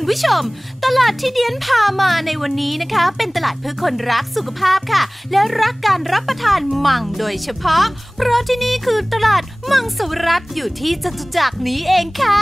คุณผู้ชม ตลาดที่เดียนพามาในวันนี้นะคะ เป็นตลาดเพื่อคนรักสุขภาพค่ะ และรักการรับประทานมังโดยเฉพาะ เพราะที่นี่คือตลาดมังสวิรัตอยู่ที่จตุจักรนี้เองค่ะ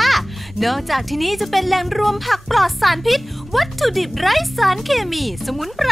นอกจากที่นี่จะเป็นแหล่งรวมผักปลอดสารพิษ วัตถุดิบไร้สารเคมี สมุนไพร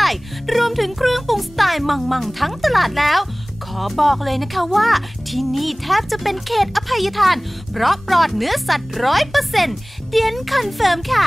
รวมถึงเครื่องปรุงสไตล์มังๆทั้งตลาดแล้วขอบอกเลยนะคะว่าที่นี่แทบจะเป็นเขตอภัยทาน เพราะปลอดเนื้อสัตว์ร้อยเปอร์เซ็นต์เดียนคอนเฟิร์มค่ะ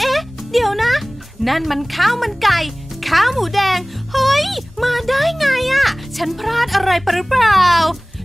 เอ๊ะเดี๋ยวนะ นั่นมันข้าวมันไก่ ข้าวหมูแดง เฮ้ย มาได้ไงอะฉันพลาดอะไรไปหรือเปล่า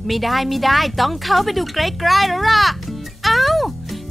ไม่ได้ไม่ได้ต้องเข้าไปดูใกล้ๆแล้วล่ะ เอ้า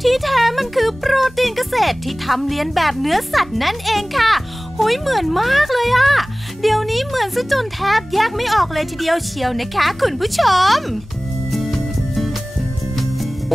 ที่แท้มันคือโปรตีนเกษตรที่ทำเลียนแบบเนื้อสัตว์นั่นเองค่ะหุยเหมือนมากเลยอะเดี๋ยวนี้เหมือนซะจนแทบแยกไม่ออกเลยทีเดียวเชียวนะคะ คุณผู้ชม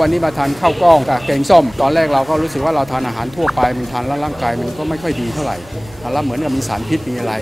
วันนี้มาทานข้าวกล้องกับแกงส้ม ตอนแรกเราก็รู้สึกว่าเราทานอาหารทั่วไปมันทานแล้วร่างกายมันก็ไม่ค่อยดีเท่าไหร่ทานแล้วเหมือนกับมีสารพิษมีอะไร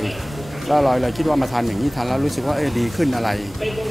แล้วเราเลยคิดว่ามาทานอย่างนี้ทานแล้วรู้สึกว่าเออดีขึ้นอะไร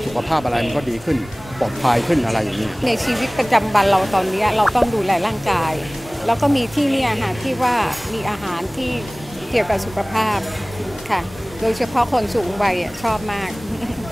สุขภาพอะไรมันก็ดีขึ้นปลอดภัยขึ้นอะไรอย่างนี้ในชีวิตประจำวันเราตอนนี้เราต้องดูแลร่างกาย แล้วก็มีที่เนี่ยค่ะที่ว่ามีอาหารที่เกี่ยวกับสุขภาพค่ะ โดยเฉพาะคนสูงวัยอะชอบมาก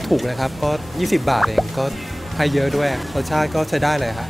ถูกนะครับก็ 20 บาทเองก็ ให้เยอะด้วยรสชาติก็ใช้ได้เลยครับ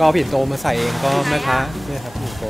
ก็ผิดโตมาใส่เองก็แม่ค้าเนี่ยครับผิดโต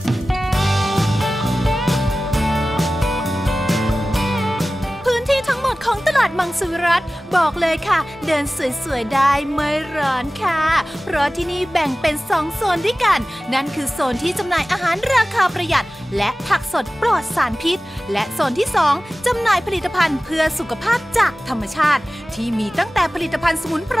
พื้นที่ทั้งหมดของตลาดมังสวิรัตบอกเลยค่ะ เดินสวยๆได้ไม่ร้อนค่ะ เพราะที่นี่แบ่งเป็น2โซนด้วยกัน นั่นคือโซนที่จำหน่ายอาหารราคาประหยัด และผักสดปลอดสารพิษ และโซนที่ 2จำหน่ายผลิตภัณฑ์เพื่อสุขภาพจากธรรมชาติ ที่มีตั้งแต่ผลิตภัณฑ์สมุนไพร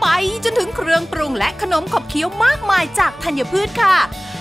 ไปจนถึงเครื่องปรุงและขนมขบเคี้ยวมากมายจากธัญพืชค่ะ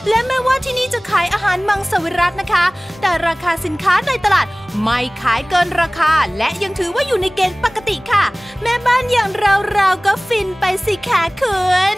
และแม้ว่าที่นี่จะขายอาหารมังสวิรัตนะคะ แต่ราคาสินค้าในตลาดไม่ขายเกินราคาและยังถือว่าอยู่ในเกณฑ์ปกติค่ะ แม่บ้านอย่างเราเราก็ฟินไปสิคะคุณ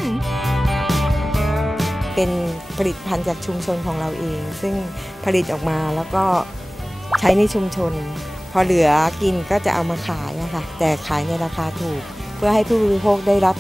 เป็นผลิตภัณฑ์จากชุมชนของเราเอง ซึ่งผลิตออกมาแล้วก็ใช้ในชุมชน พอเหลือกินก็จะเอามาขายอะคะแต่ขายในราคาถูก เพื่อให้ผู้บริโภคได้รับ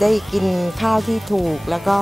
ได้กินข้าวที่ถูกแล้วก็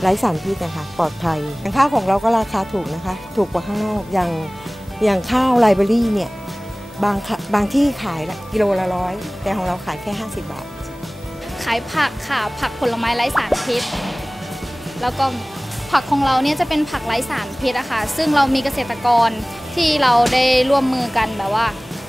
ไร้สารพิษนะคะปลอดภัยข้าวของเราก็ราคาถูกนะคะ ถูกกว่าข้างนอกอย่างอย่างข้าวไลเบอรี่เนี่ย บางค่ะบางที่ขายละกิโลละร้อยแต่ของเราขายแค่ 50 บาท ขายผักค่ะ ผักผลไม้ไร้สารพิษ แล้วก็ผักของเราเนี่ยจะเป็นผักไร้สารพิษอะค่ะ ซึ่งเรามีเกษตรกรที่เราได้ร่วมมือกันแบบว่า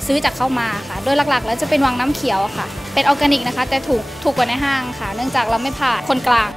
ซื้อจากเข้ามาค่ะ โดยหลักๆ แล้วจะเป็นวังน้ำเขียวอะค่ะ เป็นออร์แกนิกนะคะ แต่ถูกถูกกว่าในห้างค่ะ เนื่องจากเราไม่ผ่านคนกลาง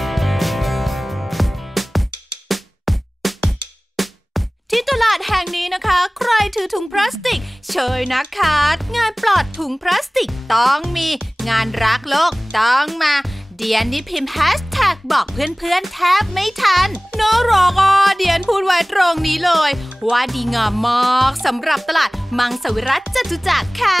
ที่ตลาดแห่งนี้นะคะ ใครถือถุงพลาสติก เชยนะคะ งานปลอดถุงพลาสติกต้องมี งานรักโลกต้องมา เดียนนี่พิมพ์แฮชแท็กบอกเพื่อนๆแทบไม่ทันโนรอกอเดียนพูดไว้ตรงนี้เลย ว่าดีงามมากสำหรับตลาดมังสวิรัตจตุจักรค่ะ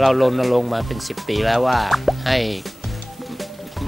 เรารณรงค์มาเป็น 10 ปีแล้วว่าให้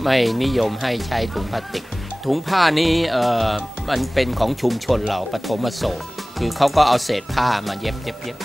ไม่นิยมให้ใช้ถุงพลาสติก ถุงผ้านี้เอ่อมันเป็นของชุมชนเราปฐมโสกคือเขาก็เอาเศษผ้ามาเย็บเย็บเย็บ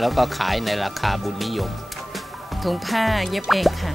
แล้วก็ขายในราคาบุญนิยม ถุงผ้าเย็บเองค่ะ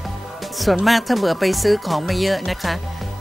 ส่วนมากถ้าเบื่อไปซื้อของมาเยอะนะคะ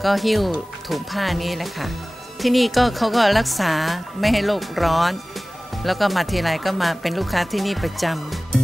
ก็หิ้วถุงผ้านี้แหละค่ะ ที่นี่ก็เขาก็รักษาไม่ให้โลกร้อน แล้วก็มาทีไรก็มาเป็นลูกค้าที่นี่ประจำ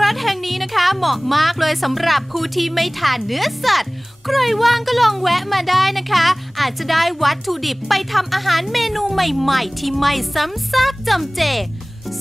ลาดมังรัตแห่งนี้นะคะ เหมาะมากเลยสำหรับผู้ที่ไม่ทานเนื้อสัตว์ ใครว่างก็ลองแวะมาได้นะคะ อาจจะได้วัตถุดิบไปทำอาหารเมนูใหม่ๆ ที่ไม่ซ้ำซากจำเจ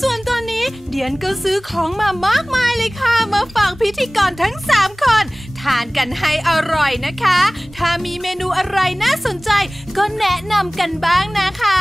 ส่วนตอนนี้เดียนก็ซื้อของมามากมายเลยค่ะ มาฝากพิธีกรทั้ง 3 คนทานกันให้อร่อยนะคะ ถ้ามีเมนูอะไรน่าสนใจ ก็แนะนำกันบ้างนะคะ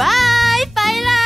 บายไปล้ว